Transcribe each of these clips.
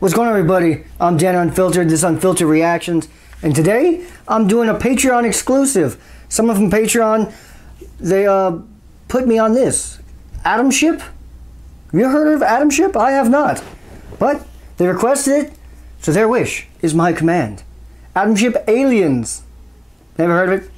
What's going on, everybody? I'm Dan Unfiltered, this Unfiltered Reactions, and today I'm doing a Patreon exclusive. Someone from Patreon, they uh, put me on this. Atomship? Have you heard of Atomship? I have not. But they requested it, so their wish is my command. Atomship Aliens. Never heard of it?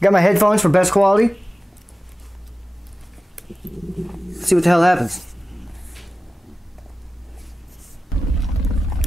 Got my headphones for best quality. Let's see what the hell happens.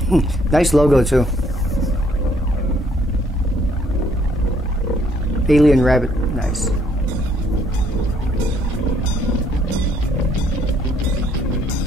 Hmm, nice logo too. Alien rabbit, nice.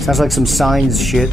Sounds like some signs shit.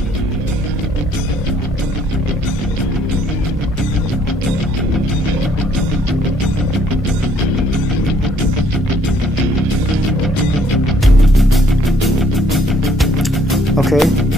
Okay.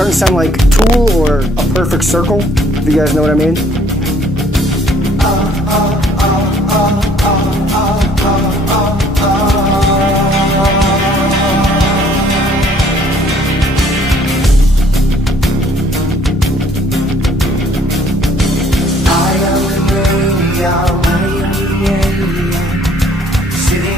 Starting to sound like Tool or A Perfect Circle, if you guys know what I mean.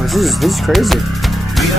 This is this is crazy.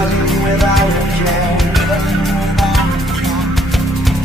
Feeling without a care.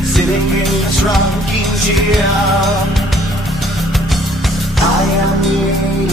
Sitting in this rocking chair, I am alien.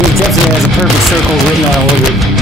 It definitely has a perfect circle written all over it.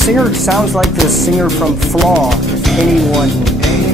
Singer sounds like the singer from Flaw, if anyone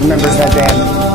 remembers that band.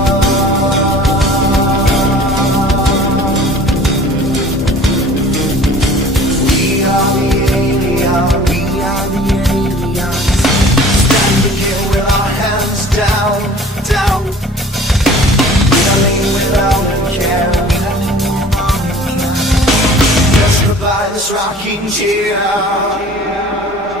This rocking chair.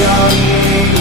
We are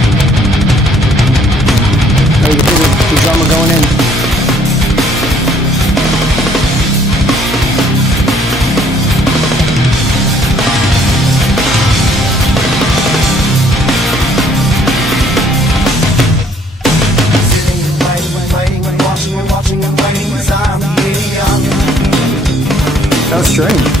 strange.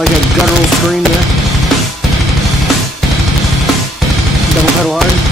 Like a guttural scream there. Double pedal hard.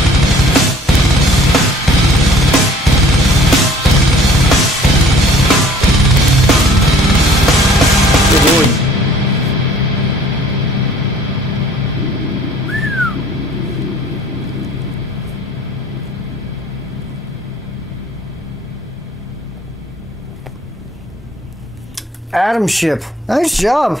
Atomship. Nice job.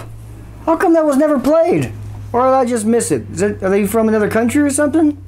How come that was never played? Or did I just miss it? It are they from another country or something?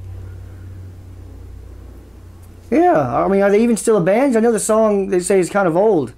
Yeah, I mean, are they even still a band? I know the song they say is kind of old.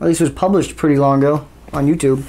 At least it was published pretty long ago on YouTube.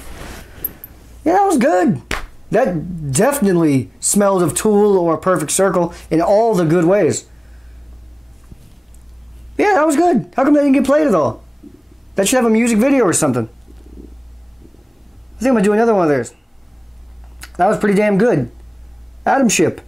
Yeah, that was good. That definitely smelled of Tool or Perfect Circle in all the good ways. Yeah, that was good. How come they didn't get played at all? That should have a music video or something. I think I'm gonna do another one of theirs. That was pretty damn good. Atomship.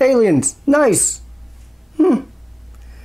Aliens. Nice. Hmm.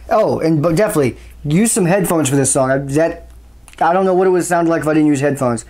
Oh, and but definitely use some headphones for this song. I, that I don't know what it would sound like if I didn't use headphones,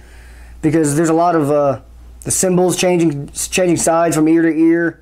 because there's a lot of uh, the cymbals changing changing sides from ear to ear,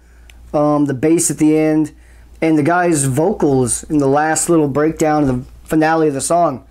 um, the bass at the end, and the guy's vocals in the last little breakdown of the finale of the song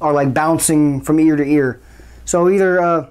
are like bouncing from ear to ear. So either uh,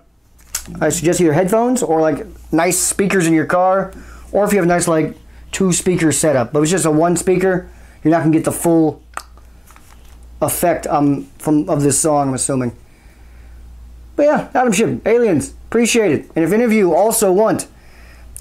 I suggest either headphones or like nice speakers in your car, or if you have a nice like two speaker setup. But if it's just a one speaker, you're not gonna get the full effect um from of this song. I'm assuming. But yeah, Atomship, Aliens, appreciate it. And if any of you also want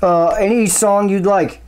uh, any song you'd like,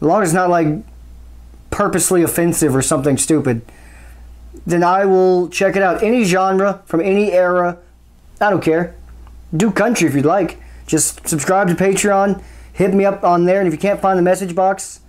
as long as it's not like purposely offensive or something stupid, then I will check it out. Any genre from any era, I don't care. Do country if you'd like. Just subscribe to Patreon. Hit me up on there, and if you can't find the message box,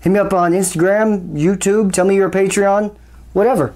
hit me up on Instagram, YouTube. Tell me you're a Patreon, whatever.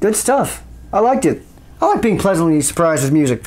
Good stuff. I liked it. I like being pleasantly surprised with music.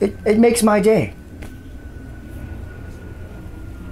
It, it makes my day.